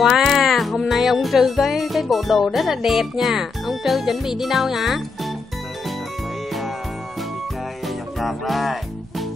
Wow, hôm nay ông Trư có cái, cái bộ đồ rất là đẹp nha. Ông Trư chuẩn bị đi đâu nhỉ? À,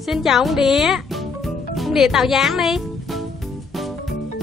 Xin chào ông Đĩa. Ông Đĩa tạo dáng đi.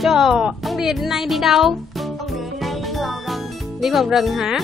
Trời, Đĩa nay đi đâu? ông điện này đi vào rừng Đi vào rừng hả?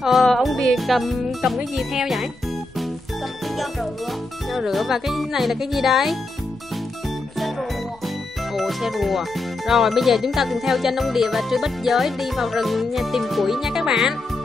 Ờ, ông Đĩa cầm cầm cái gì theo vậy? cầm cái dao rửa Dao rửa và cái này là cái gì đây? xe rùa Ồ, xe rùa Rồi, bây giờ chúng ta cùng theo chân ông Đĩa và Trư Bách Giới đi vào rừng tìm củi nha các bạn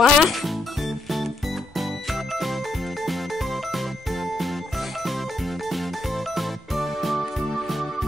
quá.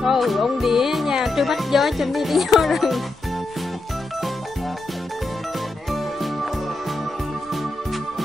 Ồ, ông đĩa nha, Trư bắt gió cho đi đi vô rừng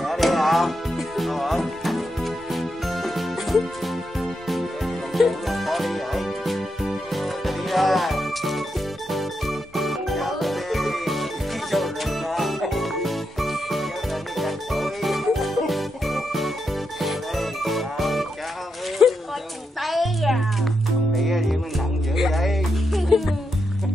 Dạ đi nào.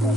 Gần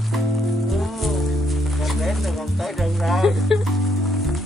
đến rồi còn tới rừng rồi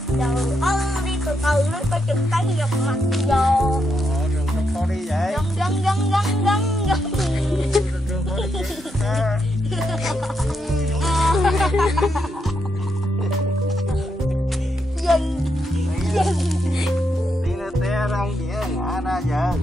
trời ơi đi từ từ nó có chừng tay dọc mặt vô Ồ, rừng sao khó đi vậy gân gân gân gân gân gân Rừng khó đi vậy dừng Đi nó té rong dĩa ngã ra giờ.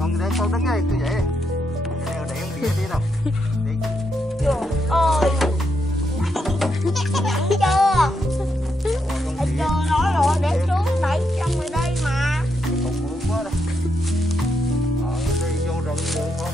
Còn để con đứng ngay cứ vậy? Để đĩa đi đâu?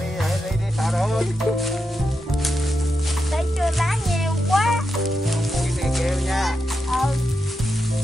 Đi đi đi chưa lá nhiều quá Mũi này kêu nha ờ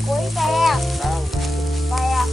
cuối bè Đâu bè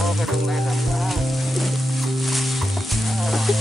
Ồ, cái đường này rộng quá.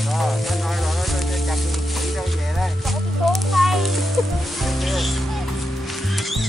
Rồi, nó nói rồi, nó nó chặt mũi đâu về đây. trốn xuống đây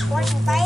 quay một tay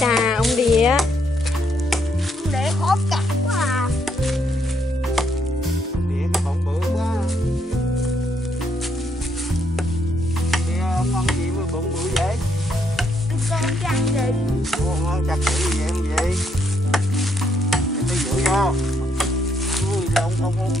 Chà ông đĩa để khó chặt quá à Đĩa cái bọng bự quá. Đĩa ông ăn gì mà bụng bự vậy? ăn cơm chứ ăn gì Ủa, ngon chặt gì em vậy? Em tôi giữ vô. Ui, ông không không.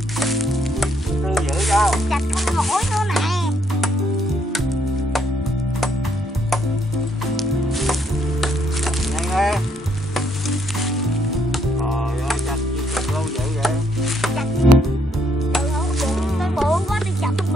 Tôi giữ vô. chặt không nổi nữa nè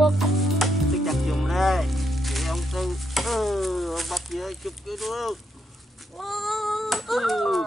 được Tôi chặt giùm đây. Vậy ông Tư. Ừ, bắt dưới chụp cái đuôi. Ừ.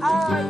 Ôi,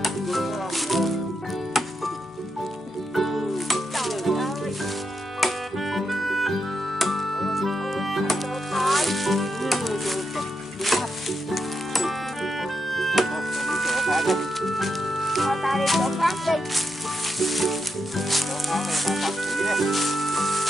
đi.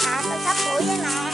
À tôi sắp tuổi với nè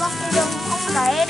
con đi đường không để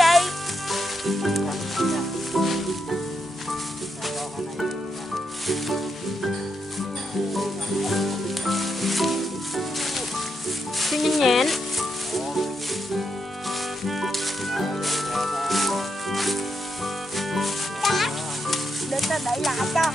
ta đẩy lại cho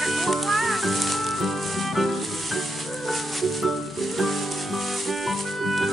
nặng quá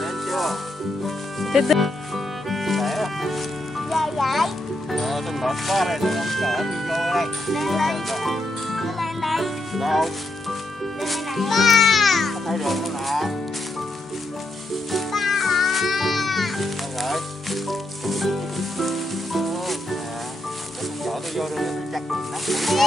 Lên chưa? từ từ Để dạ vậy Ờ, tôi mệt quá rồi, không chở tôi vô đây. lên đây lên đây Đâu? lên đây này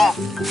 nặng Đi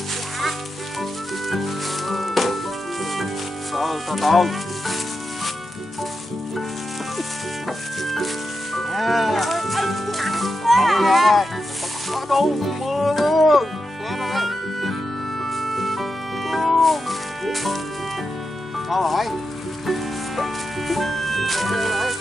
quá ra đây. Có đâu mưa luôn. Nghe Đâu rồi? Để rồi.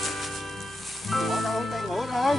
Ở đâu tay ngủ đâu?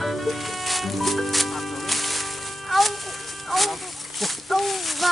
ông ông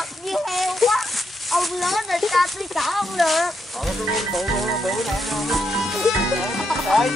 ông với heo quá ông lớn rồi sao tôi chở ông được Ở bự bự bự này. Đây.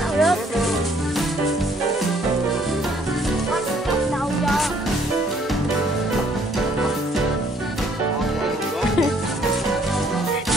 Sao được con trong đầu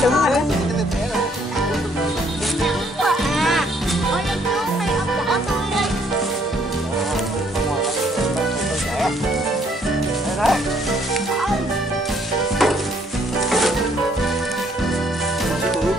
đúng rồi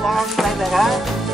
con đây này hả?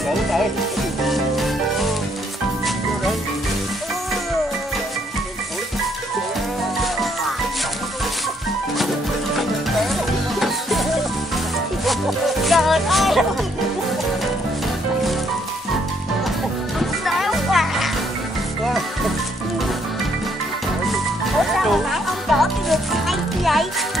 right?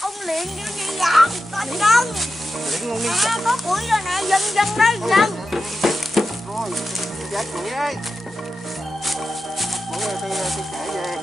Ông luyện như gì vậy? Liền luôn đi. À, có củi rồi nè, dần dần đây, dần Rồi, mũi đây. Mũi đây tôi tôi chạy về.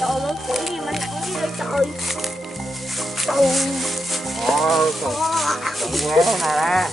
Trời ơi, củi gì mà nặng như vậy trời Trời còn ghé thế này nè.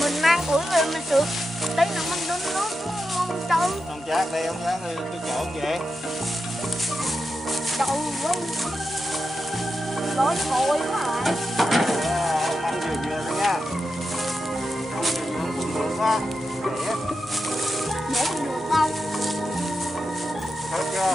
Mình mang củi về mình sượt Đấy là mình đun nước không trời Ông chắc đây, ông chắc tôi chở ông về. Trời ơi Thôi Ông ăn vừa vừa thôi nha. Ông vừa vừa bụng bụng quá. Để, Để mình được không? thấy chưa?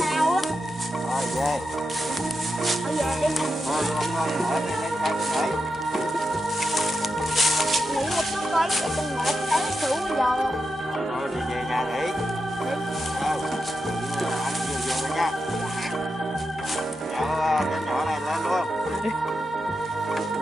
Sao á Rồi về. Bây giờ đi Thôi ông ngon đây lấy khai tôi thấy. nghỉ một chút coi để tôi ngủ cái đấy thử bây giờ Rồi rồi thì về nhà nghỉ. Đâu? Ăn vừa vừa thôi nha.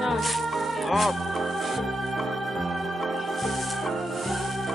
Rồi Được.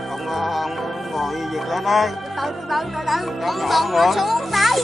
Ông, ông ngồi việc lên đây. từ từ từ từ con nhỏ bồng nó xuống đây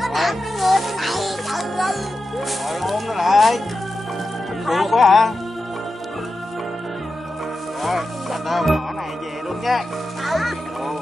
nó đạp cái người thế này trời ơi Rồi ôm nó lại. Bụng bự quá hả? Rồi, anh ơi, nhỏ này về luôn nha. Ờ, Ồ,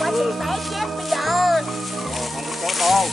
quá gì té chết bây giờ ồ, không có chỗ đâu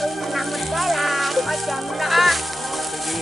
tôi nằm mình cái là coi chừng đó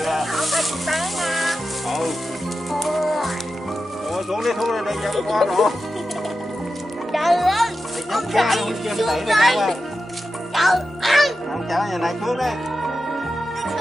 Cái không có gì té nha Ừ, Ôi, xuống đi, xuống đi, đây dắt con rồi. trời ơi ông chạy xuống đây trời ơi Ông chạy nhà này xuống đi.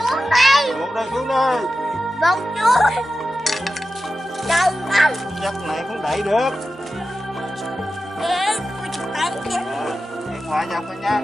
xuống đi Xuống đây, xuống đây. bông chuối trời ơi Dắt này không đẩy được. em tôi chỉ té chết Ờ, để qua dọc thôi nha.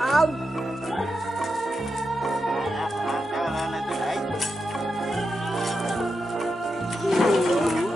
không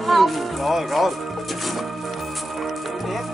rồi. Rồi, rồi.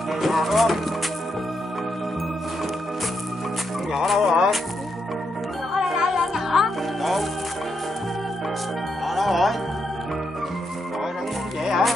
về nhà luôn Con nhỏ đâu rồi nhỏ đây đây là nhỏ đâu nhỏ đâu rồi rồi đang về hả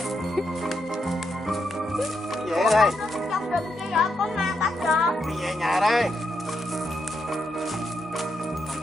đi về đây trong rừng kia rồi có mang bắt rồi đi về nhà đây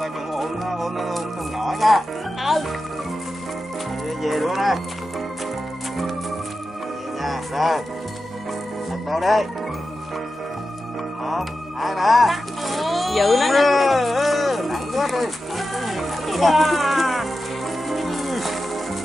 phải đừng ôm nó ôm nó ôm thằng nhỏ nha. Ừ về, về luôn đây về nhà rồi. Đặt đâu đây một hai ba. Dự nó nè. ừ, ừ, nặng quá đi.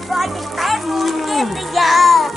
Coi chị té kia bây giờ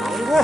nặng quá.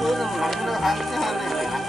Bữa nó nặng nó hăng cái hăng này nặng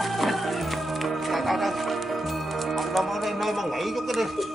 lo nó đây nơi mà nghỉ chút cái đi.